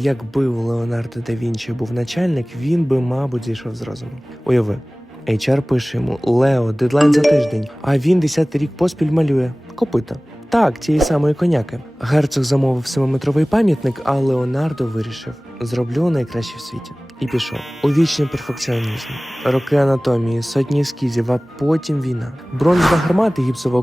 Якби у Леонардо да Вінчі був начальник, він би, мабуть, зійшов з розуму. Уяви, HR пише йому Лео, дедлайн за тиждень, а він десятий рік поспіль малює копита. Так, тієї самої коняки. Герцог замовив семиметровий пам'ятник, а Леонардо вирішив: зроблю найкраще в світі. І пішов. У вічний перфекціонізм, роки анатомії, сотні ескізів, а потім війна. Бронзова гармата і гіпсового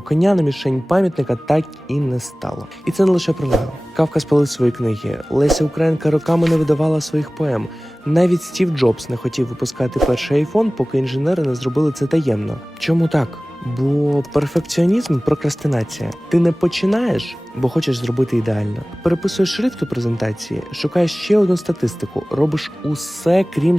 коня на мішень пам'ятника так і не стало. І це не лише про Лео. Кавка спалив свої книги. Леся Українка роками не видавала своїх поем. Навіть Стів Джобс не хотів випускати перший айфон, поки інженери не зробили це таємно. Чому так? Бо перфекціонізм прокрастинація. Ти не починаєш, бо хочеш зробити ідеально. Переписуєш шрифт у презентації, шукаєш ще одну статистику, робиш усе крім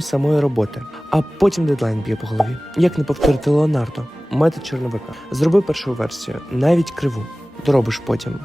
самої роботи, а потім дедлайн б'є по голові. Як не повторити Леонардо? Метод чорновика. Зроби першу версію, навіть криву. Доробиш потім.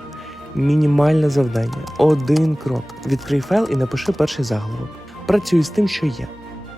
Мінімальне завдання, один крок. Відкрий файл і напиши перший заголовок. Працюй з тим, що є.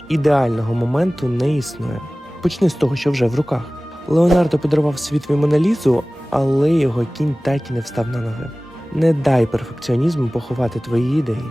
Ідеального моменту не існує. Почни з того, що вже в руках. Леонардо подарував світові Моналізу, але його кінь так і не встав на ноги. Не дай перфекціонізму поховати твої ідеї.